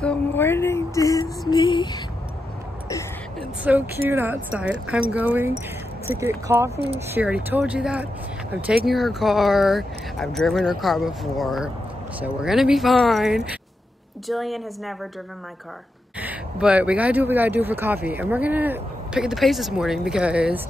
Good morning, Disney. It's so cute outside. I'm going to get coffee. She already told you that. I'm taking her car. I've driven her car before, so we're gonna be fine. Jillian has never driven my car. But we gotta do what we gotta do for coffee. And we're gonna pick up the pace this morning because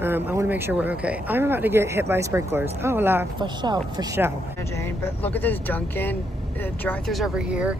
um, I wanna make sure we're okay. I'm about to get hit by sprinklers. Oh, la, for sure, for sure. Jane, but look at this Dunkin'. The drive-thru's over here,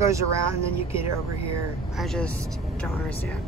goes around, and then you get it over here. I just don't understand.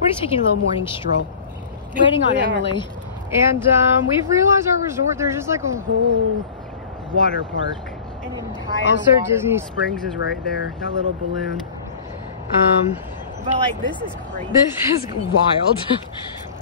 We're just taking a little morning stroll. Waiting on are. Emily. And um, we've realized our resort, there's just like a whole water park. An entire Also, Disney Springs is right there, that little balloon. Um, But like this is crazy. this is wild.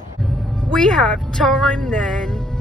we have time then.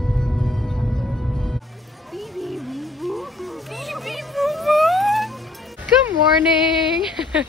Morning.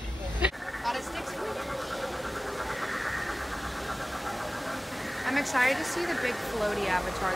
I'm excited to see the big floaty avatar.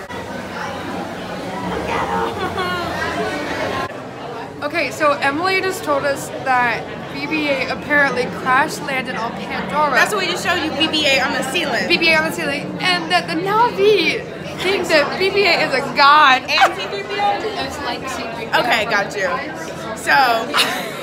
Okay, so Emily just told us that BB-8 apparently crash landed on Pandora. That's what we just showed you BB-8 on the ceiling. BB-8 on the ceiling, and that the Na'vi think that BB-8 is a god. and C-3PO? It's like secret. Okay, got you. So,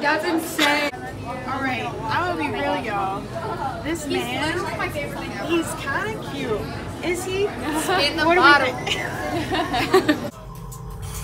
That's insane. All right, I'm gonna be real, y'all. This man, my favorite he's kind of cute. Is he? In the What do we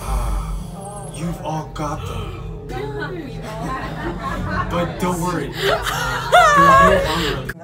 ah, You've all got them. but don't worry. the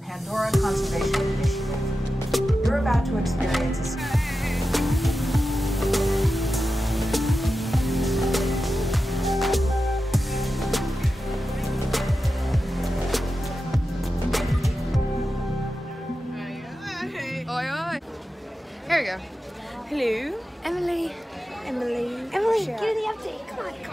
Pandora Conservation Initiative. You're about to experience a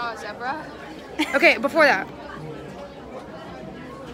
Saw a zebra. Okay, before that.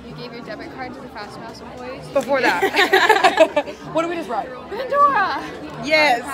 You gave your debit card to the Fast Pass employees. Before that. what did we just write? Pandora. Yes.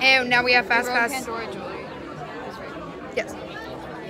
And now we have Fast Pass. Pandora jewelry. Yes.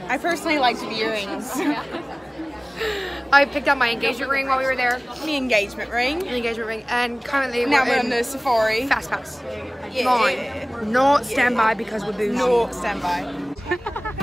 I personally liked the earrings. I picked out my engagement ring while we were there. the engagement ring. An engagement ring, and currently Now we're we're in on the safari. Fast Pass. Yeah. Line. Not standby because we're bougie. No standby.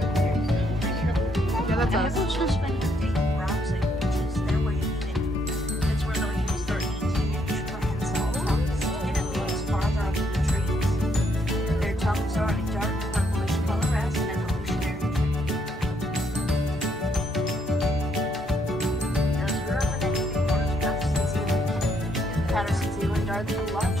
Patterson Zealand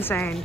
insane.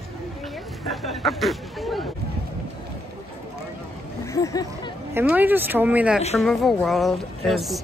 Emily just told me that Primeval Whirl is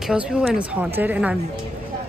kills people and is haunted, and I'm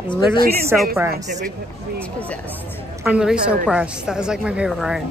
literally so pressed. possessed. I'm literally so pressed. That is like my favorite ride.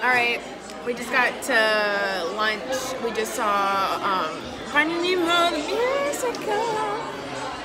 All right, we just got to lunch. We just saw um, Finding Nemo, the musical,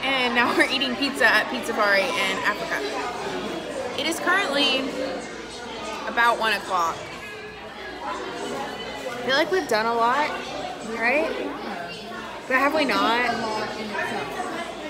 and now we're eating pizza at Pizza Pizzafari in Africa. It is currently about one o'clock. I feel like we've done a lot, right? But have we not?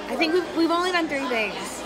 I think we've, we've only done three things.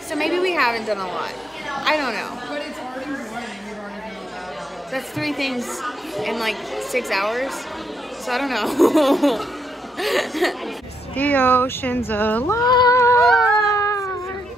So maybe we haven't done a lot. I don't know. But it's already morning. You've already done a lot. That's three things in like six hours. So I don't know. The ocean's alive.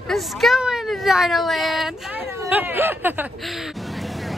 Let's go into Dino Land.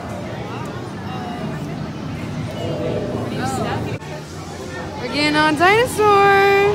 We're getting on dinosaur.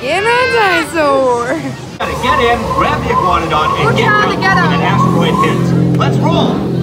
Getting on dinosaur. Gotta get in, grab the iguanodon, and We're get him. when an asteroid hits. Let's roll.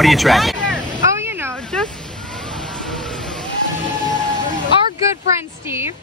What are you tracking? Oh, you know, just our good friend Steve.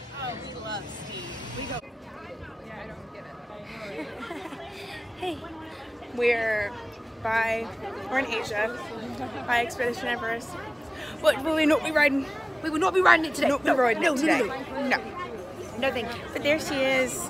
We're by, we're in Asia, by Expedition Everest. But will we not be riding? We will not be riding it today. Not be riding no, it no, today. no, No. No, thank you. But there she is.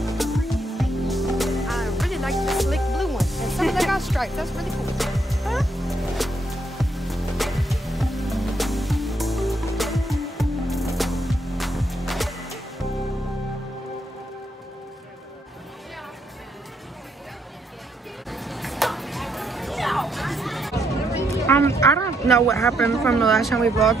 Um, I don't know what happened from the last time we vlogged,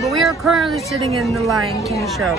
but we are currently sitting in the Lion King show.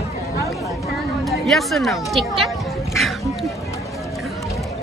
Yes or no?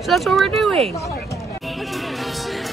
so that's what we're doing.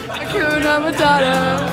Hakuna Matata.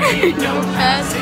No passing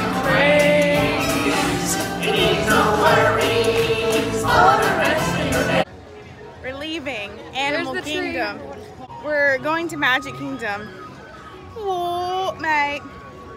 We're leaving Animal the tree. Kingdom. We're going to Magic Kingdom. Whoa, mate.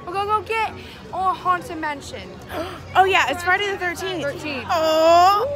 We're gonna go get oh, Haunted Mansion. Oh yeah, it's Friday the 13th. 13. Oh.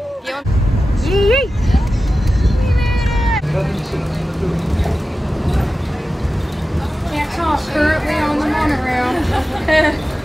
Yee! Can't talk. Currently on the monorail. no!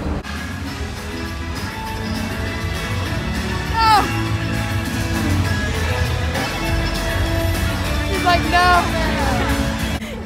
Oh. He's like, no.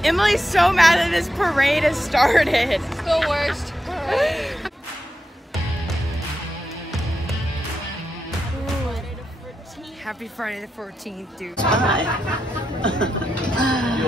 Emily's so mad that this parade has started. The worst. parade. Happy Friday the 14th, dude.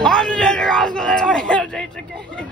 I'm Jenny Roscoe, I don't have to again.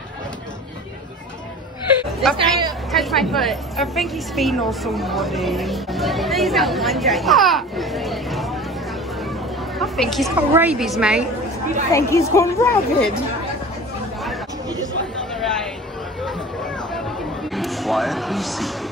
I think, touch my foot. I think he's feeding on somebody. He's got one giant. Ah! I think he's got rabies, mate. I think he's gone rabid.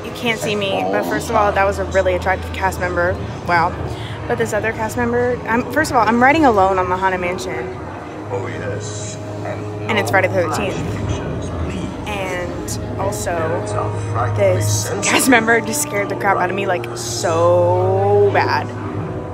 You can't see me, but first of all, that was a really attractive cast member. Wow. But this other cast member, I'm, first of all, I'm riding alone on the Haunted Mansion, Oh, yes. And, and it's Friday the 13th. And also, It's a frightfully this cast member just scared the crap out of me like so bad.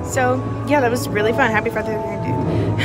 So yeah, that was really fun. Happy Friday the 13th.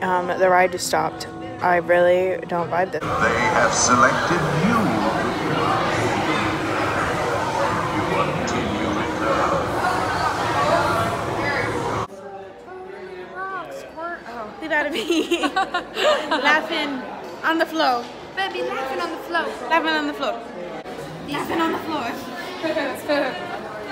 um, the ride just stopped. I really don't vibe this. They have selected you. You continue with the We gotta be laughing on the floor. Baby laughing on the floor. Laughing on the floor. Laughing on the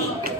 floor.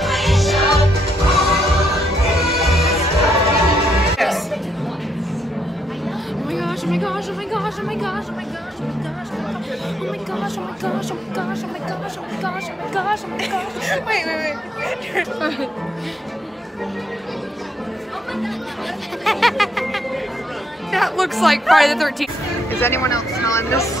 Friday the 13th. Is anyone else smelling this?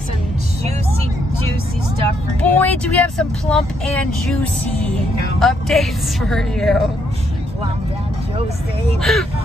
Some juicy, juicy stuff. Boy, do we have some plump and juicy updates for you. Plum Bad Josie.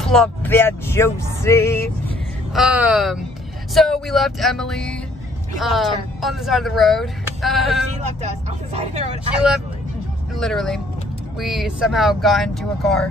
Plump bad Josie. Um, so we left Emily um, on the side of the road. she Um, left us on the side of the road. she left, literally. We somehow got into a car.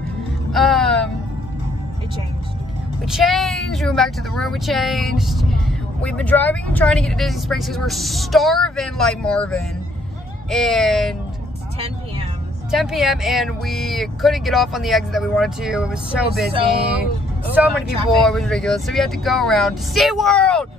Um, It changed. we changed. We went back to the room. We changed. We've been driving and trying to get to Disney Springs because we're starving like Marvin. And It's 10 p.m. 10 p.m. and we couldn't get off on the exit that we wanted to. It was so busy. so- So, so many people. traffic. It was ridiculous. So we had to go around to SeaWorld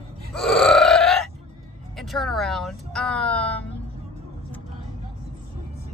and turn around. Um,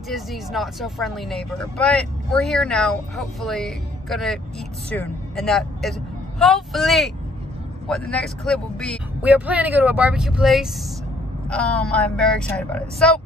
Disney's not so friendly neighbor, but we're here now. Hopefully, gonna eat soon, and that is hopefully what the next clip will be. We are planning to go to a barbecue place. Um, I'm very excited about it. So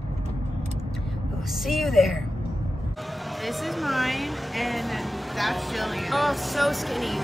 we will see you there. This is mine, and that's Jillian. Oh, so skinny.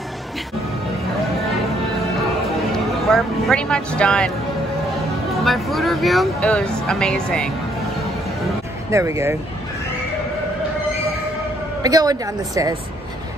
We're pretty much done. My food review. It was amazing. There we go. We're going down the stairs,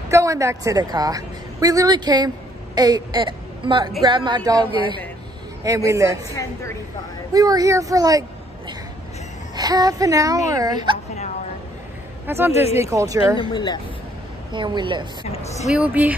going back to the car. We literally came, ate, ate my, grabbed my doggy, and we left. 10:35. We were here for like half an hour. half an hour. That's on Disney culture. And then we left. And we left. We will be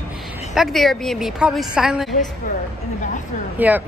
back at the Airbnb, probably silent. Whisper in the bathroom. Yep.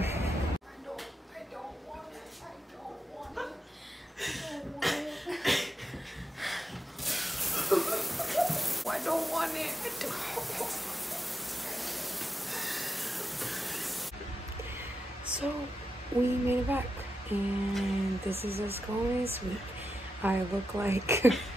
I don't want it. So we made it back, and this is us going this week. I look like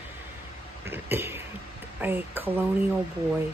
a colonial boy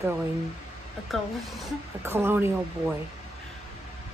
going A cold. a colonial boy.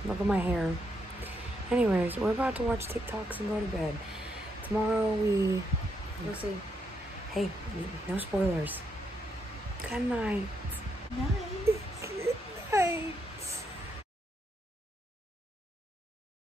Look at my hair. Anyways, we're about to watch TikToks and go to bed. Tomorrow we. We'll see. Hey, no spoilers. Good night. Night.